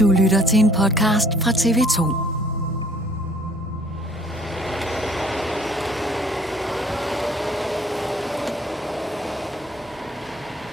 Du lytter til en podcast fra TV2.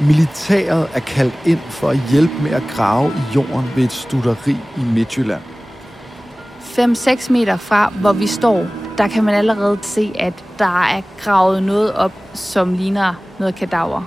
Militæret er kaldt ind for at hjælpe med at grave i jorden ved et studeri i Midtjylland. 5-6 meter fra, hvor vi står, der kan man allerede se, at der er gravet noget op, som ligner noget kadaver.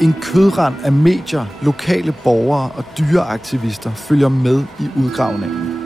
En kødrand af medier, lokale borgere og dyreaktivister følger med i udgravningen.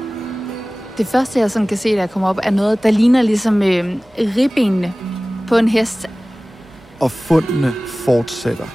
Det første, jeg sådan kan se, der kommer op, er noget, der ligner ligesom øh, ribbenene på en hest. Og fundene fortsætter.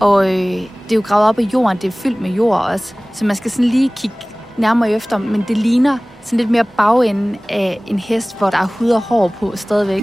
Og øh, det er jo gravet op i jorden, det er fyldt med jord også. Så man skal sådan lige kigge nærmere efter, men det ligner sådan lidt mere bagenden af en hest, hvor der er hud og hår på stadigvæk.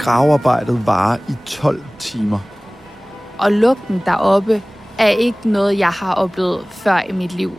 Gravearbejdet varer i 12 timer. Og lugten deroppe er ikke noget, jeg har oplevet før i mit liv.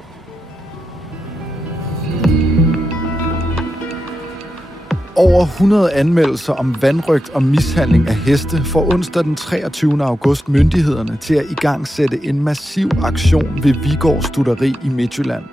Over 100 anmeldelser om vandrygt og mishandling af heste får onsdag den 23. august myndighederne til at igangsætte en massiv aktion ved Vigård Studeri i Midtjylland.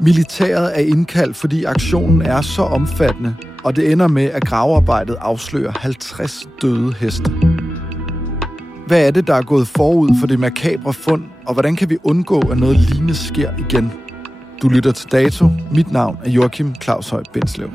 Militæret er indkaldt, fordi aktionen er så omfattende, og det ender med, at gravearbejdet afslører 50 døde heste. Hvad er det, der er gået forud for det makabre fund, og hvordan kan vi undgå, at noget lignende sker igen? Du lytter til Dato. Mit navn er Joachim Claus Høj Bindslev.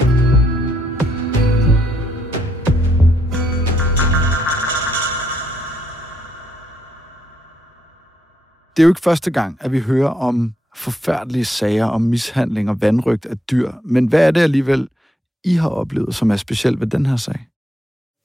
Det er jo ikke første gang, at vi hører om forfærdelige sager om mishandling og vandrygt af dyr. Men hvad er det alligevel, i har oplevet, som er specielt ved den her sag?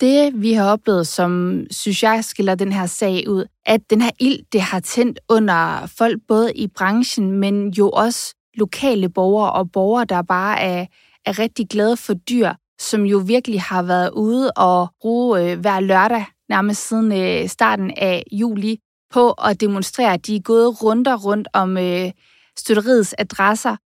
Det, vi har oplevet, som synes jeg skiller den her sag ud, at den her ild, det har tændt under folk både i branchen, men jo også lokale borgere og borgere, der bare er, er rigtig glade for dyr, som jo virkelig har været ude og bruge øh, hver lørdag, nærmest siden øh, starten af juli, på at demonstrere. De er gået rundt og rundt om øh, støtteriets adresser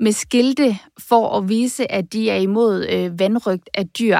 med skilte for at vise, at de er imod øh, vandrygt af dyr.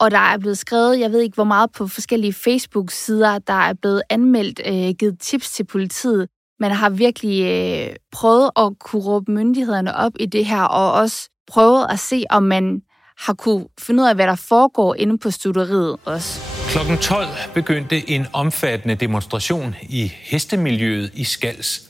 Og der er blevet skrevet, jeg ved ikke hvor meget på forskellige Facebook-sider, der er blevet anmeldt, øh, givet tips til politiet. Man har virkelig øh, prøvet at kunne råbe myndighederne op i det her, og også prøvet at se, om man har kunne finde ud af, hvad der foregår inde på studeriet også. Klokken 12 begyndte en omfattende demonstration i hestemiljøet i Skals.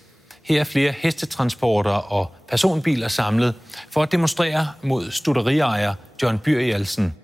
Her er flere hestetransporter og personbiler samlet for at demonstrere mod studeriajer John Byrjalsen.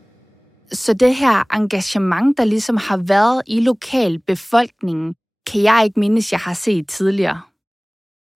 Så det her engagement, der ligesom har været i lokal befolkningen, kan jeg ikke mindes, jeg har set tidligere.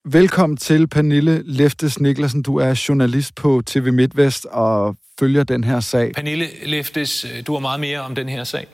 Velkommen til, Pernille Leftes Niklasen. Du er journalist på TV MidtVest og følger den her sag. Pernille Leftes, du har meget mere om den her sag.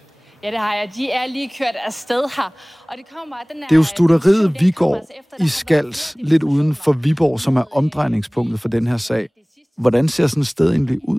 Ja, det har jeg. De er lige kørt afsted her. Og det kommer den Det er jo studeriet Viborg i Skals, lidt uden for Viborg, som er omdrejningspunktet for den her sag. Hvordan ser sådan et sted egentlig ud?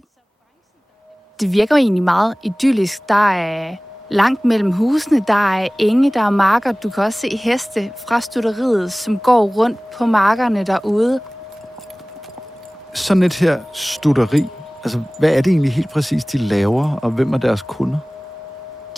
det virker egentlig meget idyllisk. Der er langt mellem husene, der er enge, der er marker. Du kan også se heste fra stutteriet, som går rundt på markerne derude. Sådan et her stutteri, altså hvad er det egentlig helt præcis, de laver, og hvem er deres kunder?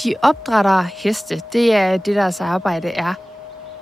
De opdrætter heste. Det er det, deres arbejde er.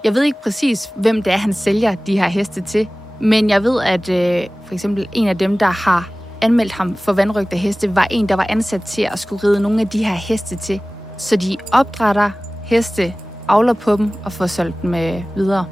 Jeg ved ikke præcis, hvem det er, han sælger de her heste til. Men jeg ved, at øh, for eksempel en af dem, der har anmeldt ham for vandrygte heste, var en, der var ansat til at skulle ride nogle af de her heste til. Så de opdrætter heste, avler på dem og får solgt dem øh, videre.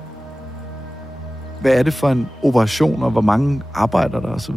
Hvad er det for en operation, og hvor mange arbejder der osv.?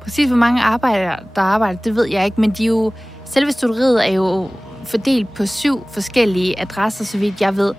Præcis hvor mange arbejdere, der arbejder, det ved jeg ikke, men de er jo, selve studieriet er jo fordelt på syv forskellige adresser, så vidt jeg ved.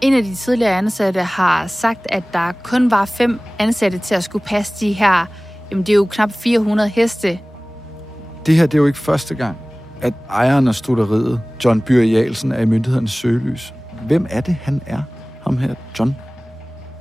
En af de tidligere ansatte har sagt, at der kun var fem ansatte til at skulle passe de her, jamen det er jo knap 400 heste. Det her det er jo ikke første gang, at ejeren af studeriet, John Byer Jalsen, er i myndighedernes søgelys. Hvem er det, han er, ham her, John?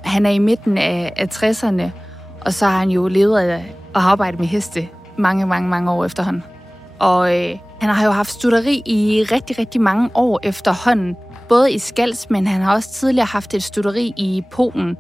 Han er i midten af, af 60'erne, og så har han jo levet af at arbejde med heste mange, mange, mange år efterhånden. Og øh, han har jo haft studeri i rigtig, rigtig mange år efterhånden. Både i Skals, men han har også tidligere haft et studeri i Polen.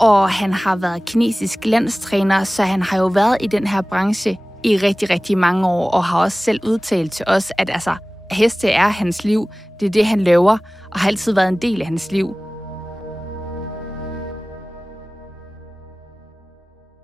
Og han har været kinesisk landstræner, så han har jo været i den her branche i rigtig, rigtig mange år, og har også selv udtalt til os, at altså, heste er hans liv. Det er det, han laver, og har altid været en del af hans liv.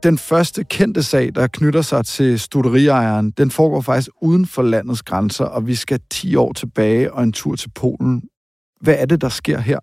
Den første kendte sag, der knytter sig til studeriejeren, den foregår faktisk uden for landets grænser, og vi skal 10 år tilbage og en tur til Polen. Hvad er det, der sker her?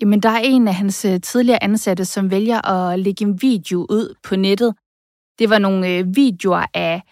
Jamen, der er en af hans øh, tidligere ansatte, som vælger at lægge en video ud på nettet. Det var nogle øh, videoer af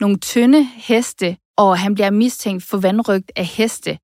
nogle tynde heste, og han bliver mistænkt for vandrygt af heste.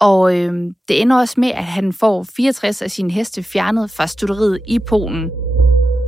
Og øh, det ender også med, at han får 64 af sine heste fjernet fra studeriet i Polen.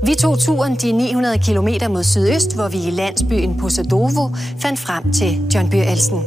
Vi tog turen de 900 km mod sydøst, hvor vi i landsbyen Posadovo fandt frem til John Elsen.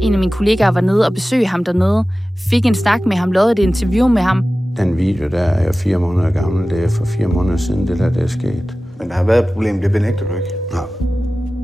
En af mine kollegaer var nede og besøgte ham dernede, fik en snak med ham, lavede et interview med ham. Den video der er jo fire måneder gammel. Det er for fire måneder siden, det der, det er sket. Men der har været et problem, det benægter du ikke? Nej.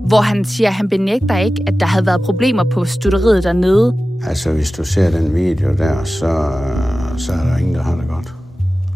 Hvor han siger, at han benægter ikke, at der havde været problemer på studeriet dernede. Altså, hvis du ser den video der, så, så er der ingen, der har det godt.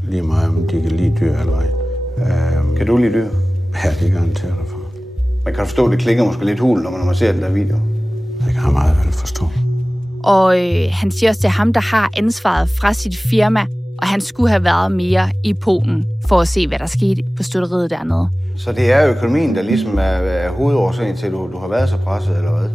Lige meget, om de kan lide dyr eller ej. Øhm, kan du lide dyr? Ja, det garanterer dig for. Man kan forstå, at det klinger måske lidt hul, når man ser den der video. Det kan jeg meget vel forstå. Og øh, han siger også, at det er ham, der har ansvaret fra sit firma, og han skulle have været mere i Polen for at se, hvad der skete på støtteriet dernede. Så det er økonomien, der ligesom er, er hovedårsagen til, at du, du har været så presset, eller hvad?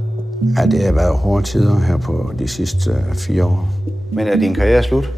Ja, det har været hårde tider her på de sidste uh, fire år. Men er din karriere slut?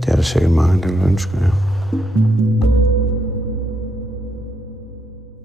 Det er der sikkert mange, der vil ønske, ja.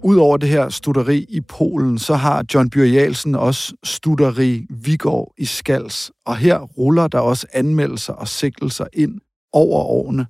Udover det her studeri i Polen, så har John Byrjalsen også studeri Vigård i Skals. Og her ruller der også anmeldelser og sigtelser ind over årene.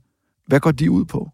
Hvad går de ud på?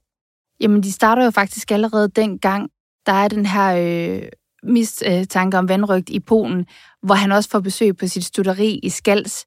Jamen, de starter jo faktisk allerede dengang. Der er den her øh, mistanke om vandrygt i Polen, hvor han også får besøg på sit studeri i Skals.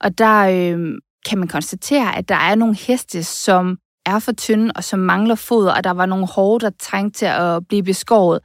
Og der øh, kan man konstatere, at der er nogle heste, som er for tynde og som mangler foder, og der var nogle hårde, der trængte til at blive beskåret,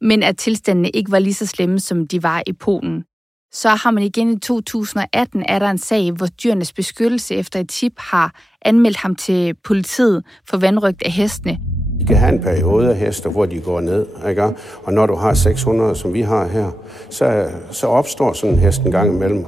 men at tilstandene ikke var lige så slemme, som de var i Polen. Så har man igen i 2018, er der en sag, hvor dyrenes beskyttelse efter et tip har anmeldt ham til politiet for vandrygt af hestene. De kan have en periode af heste, hvor de går ned, ikke? og når du har 600, som vi har her, så, så opstår sådan en hest en gang imellem.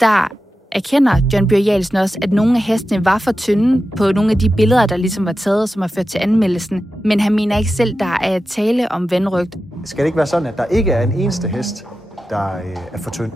Der erkender John Bjørn også, at nogle af hestene var for tynde på nogle af de billeder, der ligesom var taget, som har ført til anmeldelsen. Men han mener ikke selv, der er tale om vandrygt. Skal det ikke være sådan, at der ikke er en eneste hest, der øh, er for tynd?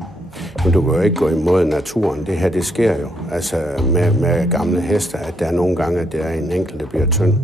Men du kan jo ikke gå imod naturen. Det her, det sker jo. Altså med, med gamle heste, at der er nogle gange, at det er en enkelt, der bliver tynd.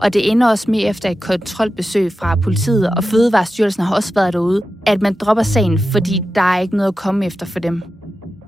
Og det ender også med efter et kontrolbesøg fra politiet, og Fødevarestyrelsen har også været derude, at man dropper sagen, fordi der er ikke noget at komme efter for dem.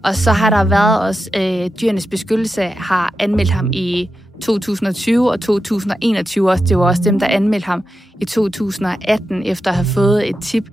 Og så har der været også, øh, dyrenes beskyttelse har anmeldt ham i 2020 og 2021 også. Det var også dem, der anmeldte ham i 2018 efter at have fået et tip.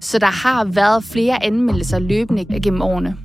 Så der har været flere anmeldelser løbende gennem årene.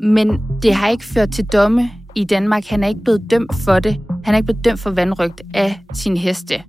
Men det har ikke ført til domme i Danmark. Han er ikke blevet dømt for det. Han er ikke blevet dømt for vandrygt af sin heste.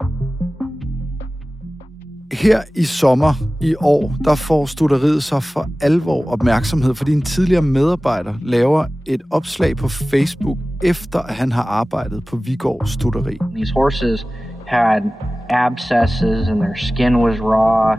Her i sommer i år, der får studeriet så for alvor opmærksomhed, fordi en tidligere medarbejder laver et opslag på Facebook, efter at han har arbejdet på Vigård Studeri. These horses had abscesses and their skin was raw.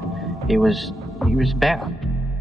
It was, it was bad.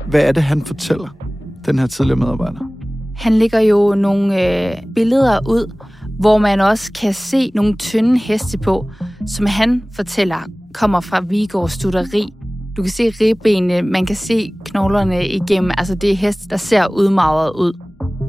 Hvad er det, han fortæller, den her tidligere medarbejder? Han lægger jo nogle øh, billeder ud, hvor man også kan se nogle tynde heste på, som han fortæller kommer fra Vigård Studeri. Du kan se ribbenene, man kan se knoglerne igennem. Altså det er heste, der ser udmagret ud.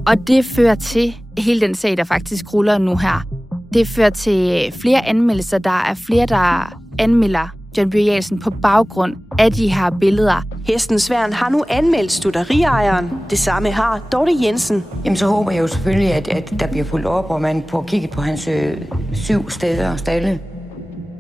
Og det fører til hele den sag, der faktisk ruller nu her. Det fører til flere anmeldelser. Der er flere, der anmelder John Bjørn på baggrund af de her billeder. Hesten Sværn har nu anmeldt studeriejeren. Det samme har Dorte Jensen. Jamen så håber jeg jo selvfølgelig, at, at der bliver fuldt op, og man får kigget på hans øh, syv steder og stalle.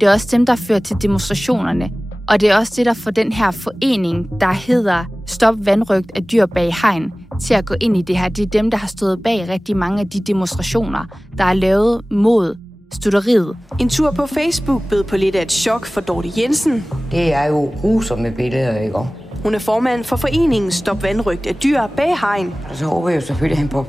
Det er også dem, der fører til demonstrationerne. Og det er også det, der får den her forening, der hedder Stop vandrygt af dyr bag hegn, til at gå ind i det her. Det er dem, der har stået bag rigtig mange af de demonstrationer, der er lavet mod studeriet. En tur på Facebook bød på lidt af et chok for Dorte Jensen. Det er jo grusomme billeder, ikke? Hun er formand for foreningen Stop vandrygt af dyr bag hegn. Og så håber jeg jo selvfølgelig, at han på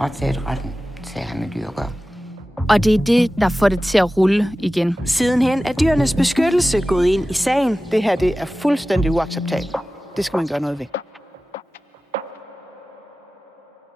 retssaget retten til at have med dyr at gøre. Og det er det, der får det til at rulle igen. Sidenhen er dyrenes beskyttelse gået ind i sagen. Det her det er fuldstændig uacceptabelt. Det skal man gøre noget ved.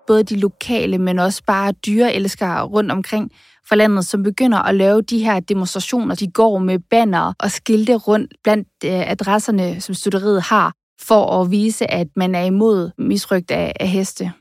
Både de lokale, men også bare dyreelskere rundt omkring for landet, som begynder at lave de her demonstrationer. De går med banner og skilte rundt blandt øh, adresserne, som studeriet har, for at vise, at man er imod misrygt af, af heste.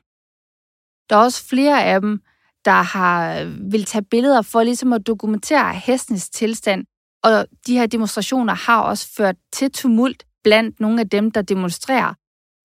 Der er også flere af dem, der har vil tage billeder for ligesom at dokumentere hestens tilstand. Og de her demonstrationer har også ført til tumult blandt nogle af dem, der demonstrerer.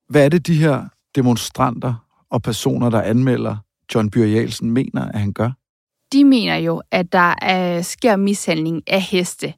Hvad er det, de her demonstranter og personer, der anmelder John Byrjalsen, mener, at han gør? De mener jo, at der er, sker mishandling af heste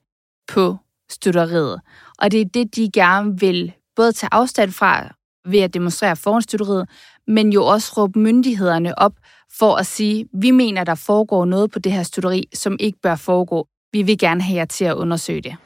på støtteriet. Og det er det, de gerne vil både tage afstand fra ved at demonstrere foran støtteriet, men jo også råbe myndighederne op for at sige, vi mener, der foregår noget på det her studeri, som ikke bør foregå. Vi vil gerne have jer til at undersøge det.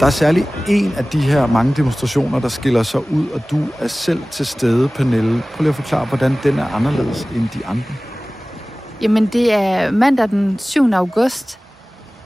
Der er særlig en af de her mange demonstrationer, der skiller sig ud, og du er selv til stede, Pernille. Prøv lige at forklare, hvordan den er anderledes end de andre. Jamen, det er mandag den 7. august.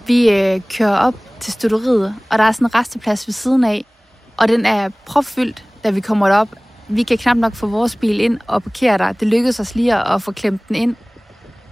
Vi øh, kører op til stutteriet, og der er sådan en resteplads ved siden af, og den er propfyldt, da vi kommer derop. Vi kan knap nok få vores bil ind og parkere der. Det lykkedes os lige at få klemt den ind.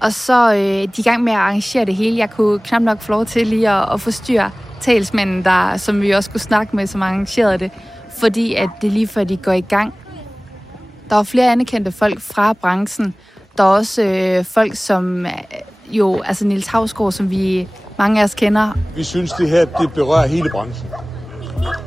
Og så øh, de er i gang med at arrangere det hele. Jeg kunne knap nok få lov til lige at, at forstyrre talsmanden, der, som vi også skulle snakke med, som arrangerede det, fordi at det lige før de går i gang. Der var flere anerkendte folk fra branchen. Der er også øh, folk, som øh, jo, altså Nils Havsgaard, som vi mange af os kender. Vi synes, det her det berører hele branchen.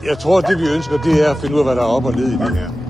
Jeg tror, det vi ønsker, det er at finde ud af, hvad der er op og ned i det her.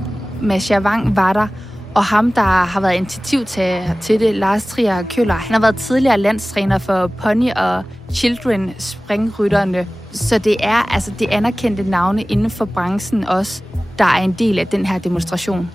Masha Wang var der, og ham, der har været initiativtager til, til det, Lars Trier Køller, han har været tidligere landstræner for Pony og Children springrytterne. Så det er altså det anerkendte navne inden for branchen også, der er en del af den her demonstration.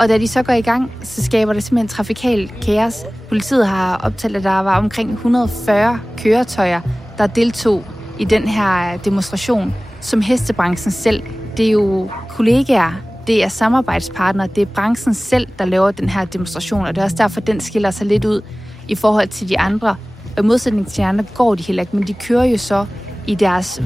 Og da de så går i gang, så skaber det simpelthen trafikal kaos. Politiet har optalt, at der var omkring 140 køretøjer, der deltog i den her demonstration, som hestebranchen selv. Det er jo kollegaer, det er samarbejdspartnere, det er branchen selv, der laver den her demonstration, og det er også derfor, den skiller sig lidt ud i forhold til de andre. Og i modsætning til de andre går de heller ikke, men de kører jo så i deres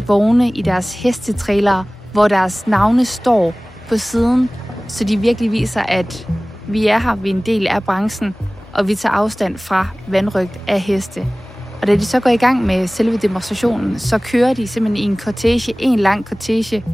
vogne, i deres hestetrailere, hvor deres navne står på siden, så de virkelig viser, at vi er her, vi er en del af branchen, og vi tager afstand fra vandrygt af heste. Og da de så går i gang med selve demonstrationen, så kører de simpelthen i en kortege, en lang kortege,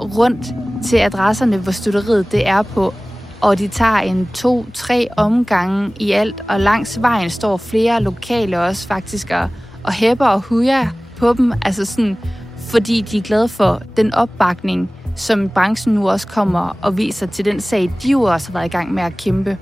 rundt til adresserne, hvor stutteriet det er på. Og de tager en to-tre omgange i alt, og langs vejen står flere lokale også faktisk og, og hæpper og hujer på dem, altså sådan, fordi de er glade for den opbakning, som branchen nu også kommer og viser til den sag, de jo også har været i gang med at kæmpe.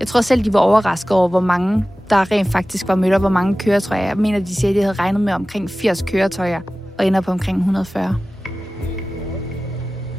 Jeg tror selv, de var overrasket over, hvor mange der rent faktisk var mødt, og hvor mange køretøjer. Jeg mener, de siger, at de havde regnet med omkring 80 køretøjer, og ender på omkring 140.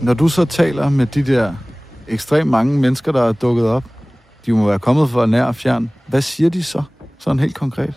Når du så taler med de der ekstremt mange mennesker, der er dukket op, de må være kommet fra nær og fjern. Hvad siger de så, sådan helt konkret?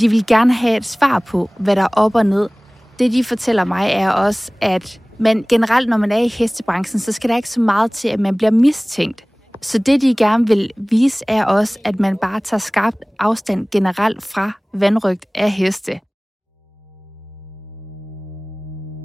De vil gerne have et svar på, hvad der er op og ned. Det, de fortæller mig, er også, at man generelt, når man er i hestebranchen, så skal der ikke så meget til, at man bliver mistænkt. Så det, de gerne vil vise, er også, at man bare tager skarpt afstand generelt fra vandrygt af heste.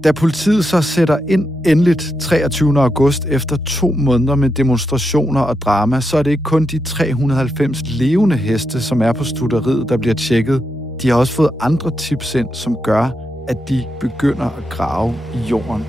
Da politiet så sætter ind endeligt 23. august efter to måneder med demonstrationer og drama, så er det ikke kun de 390 levende heste, som er på studeriet, der bliver tjekket. De har også fået andre tips ind, som gør, at de begynder at grave i jorden.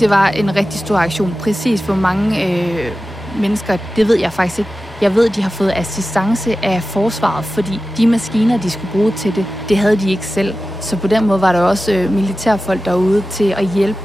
Det var en rigtig stor aktion. Præcis hvor mange øh, mennesker, det ved jeg faktisk ikke. Jeg ved, at de har fået assistance af forsvaret, fordi de maskiner, de skulle bruge til det, det havde de ikke selv. Så på den måde var der også øh, militærfolk derude til at hjælpe.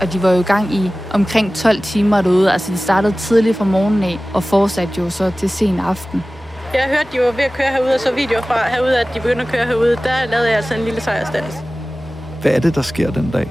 Og de var jo i gang i omkring 12 timer derude. Altså de startede tidligt fra morgenen af og fortsatte jo så til sen aften. Jeg hørte, de var ved at køre herude, og så videoer fra herude, at de begyndte at køre herude. Der lavede jeg altså en lille sejrstans. Hvad er det, der sker den dag?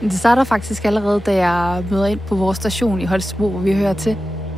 Det starter faktisk allerede, da jeg møder ind på vores station i Holstebro, hvor vi hører til.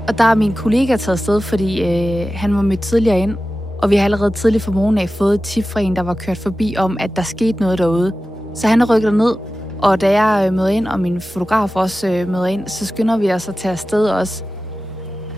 Og der er min kollega taget sted, fordi øh, han var mødt tidligere ind. Og vi har allerede tidligt for morgen af fået et tip fra en, der var kørt forbi om, at der skete noget derude. Så han er rykket ned, og da jeg øh, møder ind, og min fotograf også øh, møder ind, så skynder vi os at tage afsted også.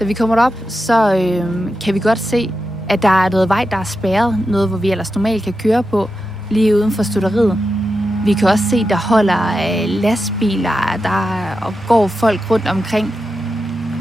Da vi kommer op, så øh, kan vi godt se, at der er noget vej, der er spærret. Noget, hvor vi ellers normalt kan køre på, lige uden for stutteriet. Vi kan også se, der holder øh, lastbiler, der og går folk rundt omkring.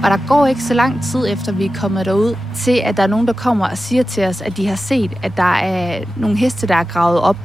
Og der går ikke så lang tid efter, vi er kommet derud, til at der er nogen, der kommer og siger til os, at de har set, at der er nogle heste, der er gravet op.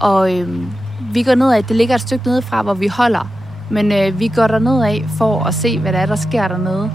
Og øh, vi går ned af, det ligger et stykke nede fra, hvor vi holder. Men øh, vi går derned af for at se, hvad der er, der sker dernede.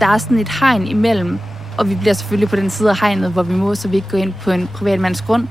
Der er sådan et hegn imellem, og vi bliver selvfølgelig på den side af hegnet, hvor vi må, så vi ikke går ind på en privatmands grund.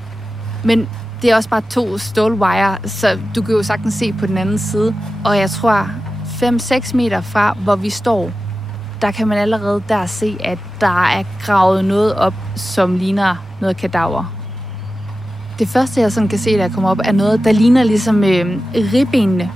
Men det er også bare to stålwire, så du kan jo sagtens se på den anden side. Og jeg tror, 5-6 meter fra, hvor vi står, der kan man allerede der se, at der er gravet noget op, som ligner noget kadaver. Det første, jeg sådan kan se, der kommer op, er noget, der ligner ligesom øh, ribbenene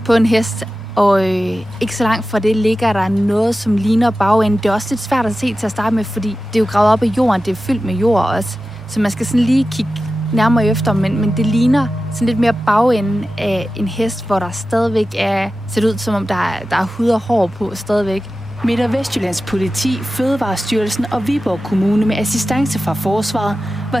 på en hest. Og øh, ikke så langt fra det ligger der noget, som ligner bagenden. Det er også lidt svært at se til at starte med, fordi det er jo gravet op i jorden. Det er fyldt med jord også. Så man skal sådan lige kigge nærmere efter, men, men det ligner sådan lidt mere bagenden af en hest, hvor der stadigvæk er, ser ud som om der er, der er hud og hår på stadigvæk. Midt- og Vestjyllands politi, Fødevarestyrelsen og Viborg Kommune med assistance fra forsvaret var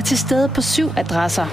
til stede på syv adresser.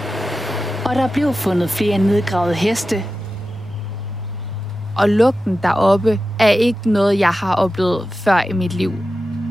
Og der blev fundet flere nedgravede heste. Og lugten deroppe er ikke noget, jeg har oplevet før i mit liv.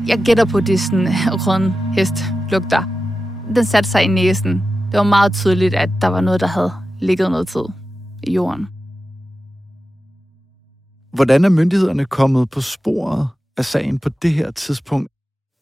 Jeg gætter på, det sådan rødden hest lugter. Den satte sig i næsen. Det var meget tydeligt, at der var noget, der havde ligget noget tid i jorden. Hvordan er myndighederne kommet på sporet af sagen på det her tidspunkt?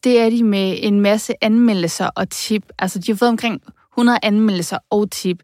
Det er de med en masse anmeldelser og tip. Altså, de har fået omkring 100 anmeldelser og tip.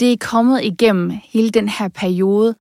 Det er kommet igennem hele den her periode.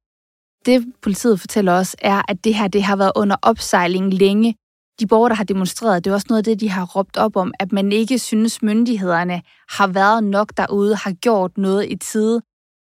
Det politiet fortæller os, er, at det her det har været under opsejling længe. De borgere, der har demonstreret, det er også noget af det, de har råbt op om, at man ikke synes, myndighederne har været nok derude, har gjort noget i tide.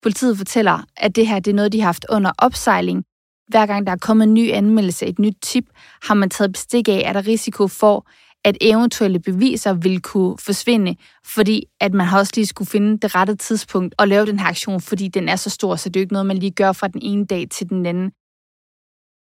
Politiet fortæller, at det her det er noget, de har haft under opsejling, hver gang der er kommet en ny anmeldelse, et nyt tip, har man taget bestik af, at der risiko for, at eventuelle beviser vil kunne forsvinde, fordi at man har også lige skulle finde det rette tidspunkt og lave den her aktion, fordi den er så stor, så det er jo ikke noget, man lige gør fra den ene dag til den anden.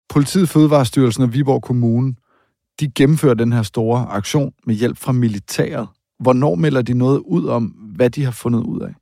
Politiet, Fødevarestyrelsen og Viborg Kommune, de gennemfører den her store aktion med hjælp fra militæret. Hvornår melder de noget ud om, hvad de har fundet ud af?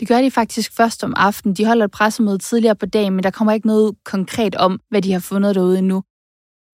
Det gør de faktisk først om aftenen. De holder et pressemøde tidligere på dagen, men der kommer ikke noget konkret om, hvad de har fundet derude endnu.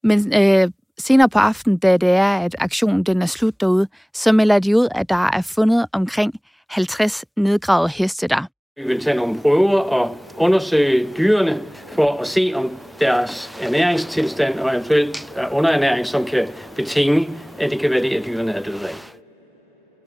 Men øh, senere på aftenen, da det er, at aktionen den er slut derude, så melder de ud, at der er fundet omkring 50 nedgravede heste der. Vi vil tage nogle prøver og undersøge dyrene for at se, om deres ernæringstilstand og eventuelt øh, underernæring, som kan betinge, at det kan være det, at dyrene er døde af.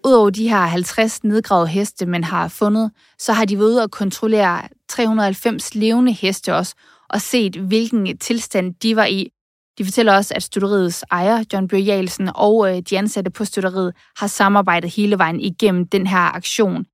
Udover de her 50 nedgravede heste, man har fundet, så har de været ude og kontrollere 390 levende heste også, og set, hvilken tilstand de var i. De fortæller også, at stutteriets ejer, John Bjørjalsen, og øh, de ansatte på stutteriet har samarbejdet hele vejen igennem den her aktion.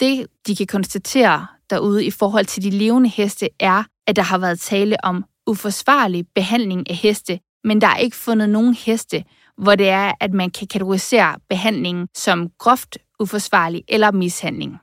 Det, de kan konstatere derude i forhold til de levende heste, er, at der har været tale om uforsvarlig behandling af heste, men der er ikke fundet nogen heste, hvor det er, at man kan kategorisere behandlingen som groft uforsvarlig eller mishandling.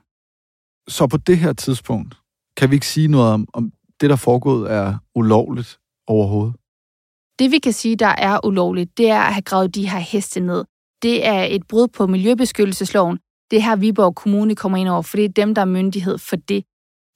Så på det her tidspunkt, kan vi ikke sige noget om, om det, der foregået, er ulovligt overhovedet? Det vi kan sige, der er ulovligt, det er at have gravet de her heste ned. Det er et brud på Miljøbeskyttelsesloven. Det her Viborg Kommune kommer ind over, for det er dem, der er myndighed for det.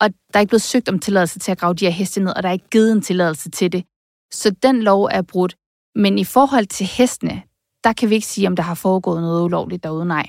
Og der er ikke blevet søgt om tilladelse til at grave de her heste ned, og der er ikke givet en tilladelse til det. Så den lov er brudt. Men i forhold til hestene, der kan vi ikke sige, om der har foregået noget ulovligt derude, nej.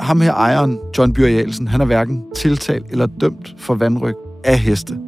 Ham her ejeren, John Bjørn han er hverken tiltalt eller dømt for vandryg af heste.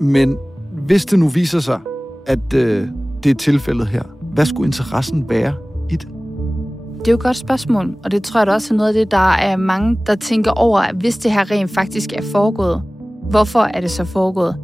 Men hvis det nu viser sig, at øh, det er tilfældet her, hvad skulle interessen være det? Er jo et godt spørgsmål, og det tror jeg da også er noget af det, der er mange, der tænker over, at hvis det her rent faktisk er foregået, hvorfor er det så foregået?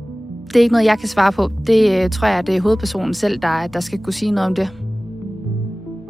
Det er ikke noget, jeg kan svare på. Det øh, tror jeg, det er hovedpersonen selv, der, der skal kunne sige noget om det.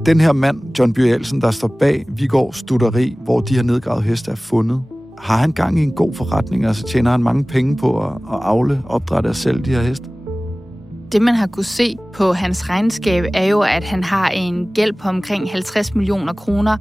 Den her mand, John Bjørn der står bag Vigård Studeri, hvor de her nedgravede heste er fundet, har han gang i en god forretning? Altså tjener han mange penge på at, at afle, opdrætte og sælge de her heste? Det, man har kunne se på hans regnskab, er jo, at han har en gæld på omkring 50 millioner kroner.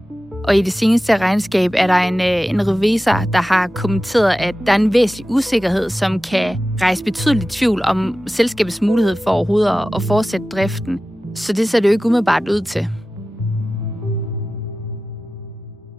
Og i det seneste regnskab er der en, øh, en revisor, der har kommenteret, at der er en væsentlig usikkerhed, som kan rejse betydeligt tvivl om selskabets mulighed for overhovedet at fortsætte driften. Så det ser det jo ikke umiddelbart ud til.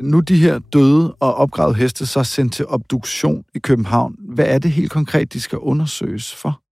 Nu de her døde og opgravede heste så sendt til obduktion i København. Hvad er det helt konkret, de skal undersøges for?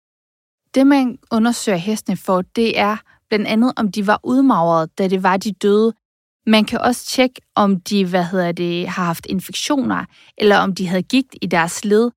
Det, man undersøger hestene for, det er blandt andet, om de var udmagret, da det var, de døde. Man kan også tjekke, om de hvad hedder det, har haft infektioner, eller om de havde gigt i deres led.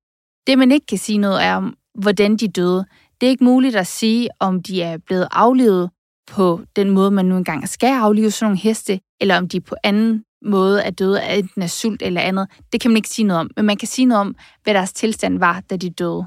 Det, man ikke kan sige noget er om, hvordan de døde. Det er ikke muligt at sige, om de er blevet aflevet på den måde, man nu engang skal aflive sådan nogle heste, eller om de på anden måde er døde af enten af sult eller andet. Det kan man ikke sige noget om, men man kan sige noget om, hvad deres tilstand var, da de døde.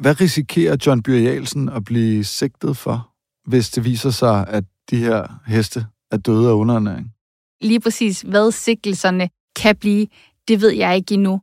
Hvad risikerer John Byrjalsen at blive sigtet for, hvis det viser sig, at de her heste er døde af underernæring? Lige præcis, hvad sigtelserne kan blive, det ved jeg ikke endnu.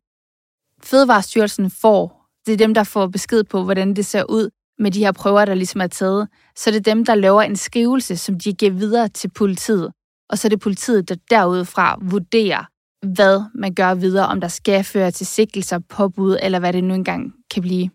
Fødevarestyrelsen får, det er dem, der får besked på, hvordan det ser ud med de her prøver, der ligesom er taget. Så det er dem, der laver en skrivelse, som de giver videre til politiet. Og så er det politiet, der derudfra vurderer, hvad man gør videre, om der skal føre til sigtelser, påbud, eller hvad det nu engang kan blive.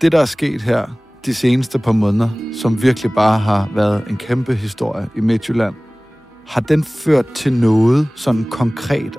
Det, der er sket her de seneste par måneder, som virkelig bare har været en kæmpe historie i Midtjylland, har den ført til noget sådan konkret?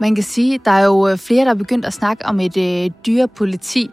Man kan sige, der er jo øh, flere, der er begyndt at snakke om et øh, dyrepoliti,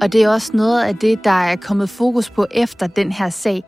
og det er også noget af det, der er kommet fokus på efter den her sag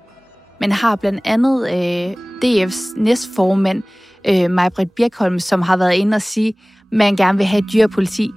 men har blandt andet øh, DF's næstformand, øh, Majbrit Birkholm, som har været inde og sige, at man gerne vil have et dyrepoliti.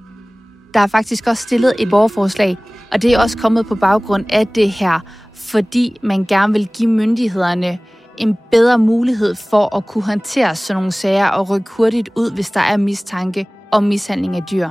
Der er faktisk også stillet et borgerforslag, og det er også kommet på baggrund af det her, fordi man gerne vil give myndighederne en bedre mulighed for at kunne håndtere sådan nogle sager og rykke hurtigt ud, hvis der er mistanke om mishandling af dyr.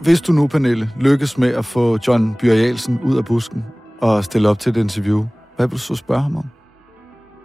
Hvis du nu, Pernille, lykkes med at få John Bjørjalsen ud af busken, og stille op til et interview, hvad vil du så spørge ham om?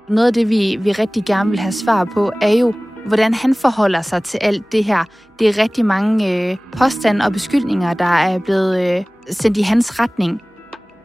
Noget af det, vi, vi rigtig gerne vil have svar på, er jo, hvordan han forholder sig til alt det her. Det er rigtig mange øh, påstande og beskyldninger, der er blevet øh, sendt i hans retning.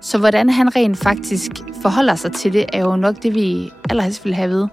Så hvordan han rent faktisk forholder sig til det, er jo nok det, vi allerhelst vil have vide.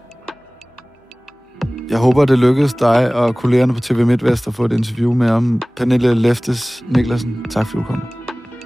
Jeg håber, det lykkedes dig og kollegerne på TV MidtVest at få et interview med ham. Pernille Leftes Niklasen, tak fordi du kom.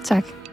Tak.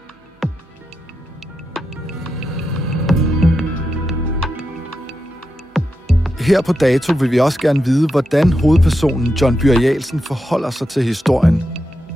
Her på dato vil vi også gerne vide, hvordan hovedpersonen John Byrjalsen forholder sig til historien.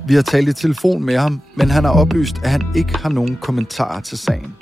Vi har talt i telefon med ham, men han har oplyst, at han ikke har nogen kommentarer til sagen.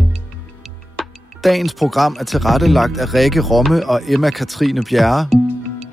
Dagens program er tilrettelagt af Rikke Romme og Emma Katrine Bjerre.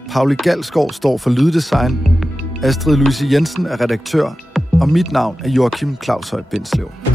Pauli Galskov står for lyddesign. Astrid Louise Jensen er redaktør. Og mit navn er Joachim Claus Høj Bindslev.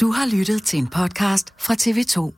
Du har lyttet til en podcast fra TV2.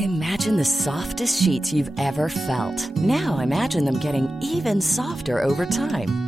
Imagine the softest sheets you've ever felt. Now imagine them getting even softer over time.